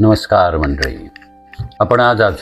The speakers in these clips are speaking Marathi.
नमस्कार मंडळी. आपण आज आज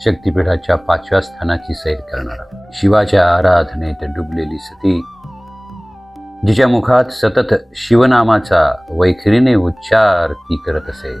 शक्तिपीठाच्या पाचव्या स्थानाची सैर करणार आहोत. शिवाच्या आराधनेत डुबलेली सती जिच्या मुखात सतत शिवनामाचा वैखरीने उच्चार ती करत असे.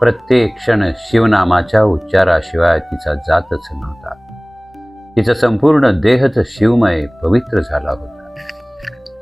प्रत्येक क्षण शिवनामाच्या उच्चाराशिवाय तिचा जातच नव्हता. तिचा संपूर्ण देहच शिवमय पवित्र झाला होता.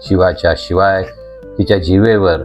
शिवाच्या शिवाय तिच्या जीवेवर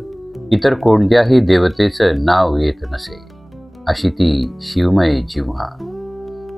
इतर कोणत्याही देवतेचं नाव येत नसे. अशी ती शिवमय जिव्हा.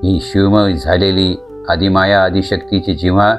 ही शिवमय झालेली आदिमाया आदिशक्तीची जिव्हा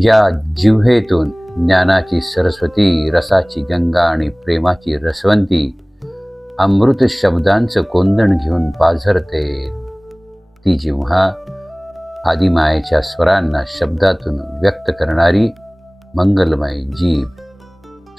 ज्या जिव्हेतून ज्ञानाची सरस्वती रसाची गंगा आणि प्रेमाची रसवंती अमृत शब्दांचं कोंदण घेऊन पाझरते. ती जिव्हा आदिमायेच्या स्वरांना शब्दातून व्यक्त करणारी मंगलमय जीभ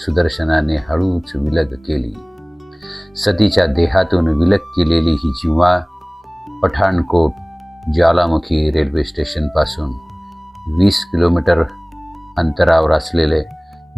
सुदर्शनाने हळूच विलग केली. सतीच्या देहातून विलग केलेली ही जिव्हा पठाणकोट ज्वालामुखी रेल्वे स्टेशनपासून वीस किलोमीटर अंतरावर असलेले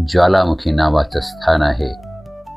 ज्वालामुखी नावाचं स्थान आहे.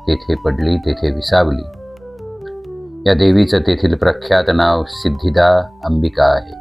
तेथे पडली तेथे विसावली. या देवीचं तेथील प्रख्यात नाव सिद्धिदा अंबिका आहे.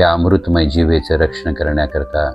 या अमृतमय जीवेचं रक्षण करण्याकरता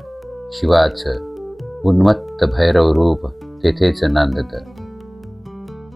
शिवाचं उन्मत्त भैरव रूप तेथेच नांदत.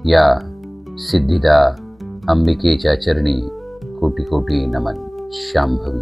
या सिद्धिदा अंबिकेच्या चरणी कोटी कोटी नमन. शांभवी.